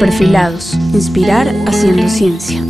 Perfilados, inspirar haciendo ciencia.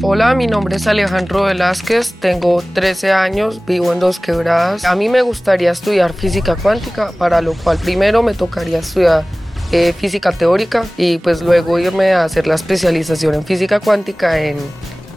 Hola, mi nombre es Alejandro Velázquez, tengo 13 años, vivo en Dos Quebradas. A mí me gustaría estudiar física cuántica, para lo cual primero me tocaría estudiar eh, física teórica y pues luego irme a hacer la especialización en física cuántica en,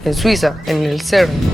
en Suiza, en el CERN.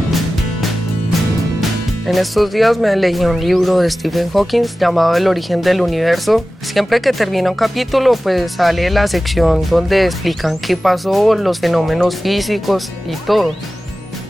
En estos días me leí un libro de Stephen Hawking llamado El origen del universo. Siempre que termina un capítulo, pues sale la sección donde explican qué pasó, los fenómenos físicos y todo.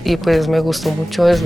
Y pues me gustó mucho eso.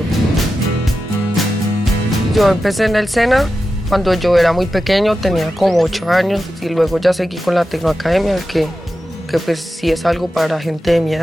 Yo empecé en el SENA cuando yo era muy pequeño, tenía como 8 años y luego ya seguí con la Tecnoacademia, que, que pues sí es algo para gente de mi.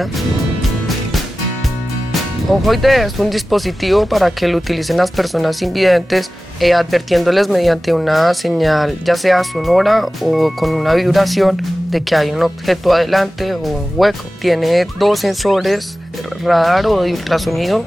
Ojoide es un dispositivo para que lo utilicen las personas invidentes, eh, advirtiéndoles mediante una señal, ya sea sonora o con una vibración, de que hay un objeto adelante o un hueco. Tiene dos sensores, radar o de ultrasonido,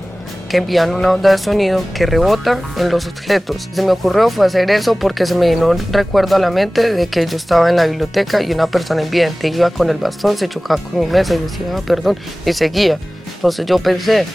que envían una onda de sonido que rebota en los objetos. Se me ocurrió fue hacer eso porque se me vino un recuerdo a la mente de que yo estaba en la biblioteca y una persona invidente iba con el bastón, se chocaba con mi mesa y decía, ah, perdón, y seguía. Entonces yo pensé,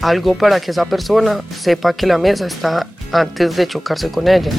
algo para que esa persona sepa que la mesa está antes de chocarse con ella.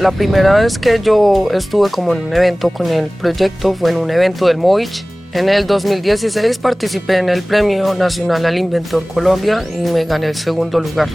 La primera vez que yo estuve como en un evento con el proyecto fue en un evento del Movich. En el 2016 participé en el Premio Nacional al Inventor Colombia y me gané el segundo lugar.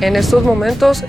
En estos momentos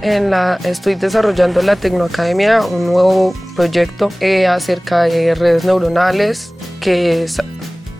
estoy desarrollando en la Tecnoacademia un nuevo proyecto eh, acerca de redes neuronales que es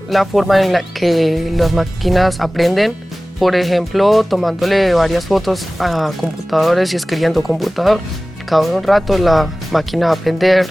la forma en la que las máquinas aprenden, por ejemplo, tomándole varias fotos a computadores y escribiendo computador. Cada un rato la máquina va a aprender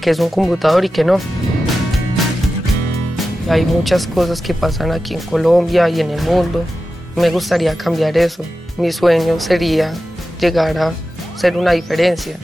que es un computador y que no. Hay muchas cosas que pasan aquí en Colombia y en el mundo. Me gustaría cambiar eso. Mi sueño sería llegar a ser una diferencia.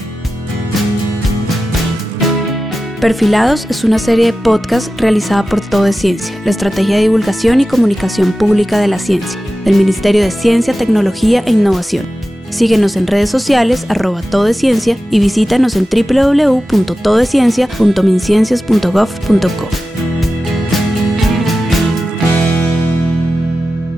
Perfilados es una serie de podcasts realizada por Todo Ciencia, la estrategia de divulgación y comunicación pública de la ciencia, del Ministerio de Ciencia, Tecnología e Innovación. Síguenos en redes sociales arroba todo ciencia y visítanos en www.todesciencia.minciencias.gov.co.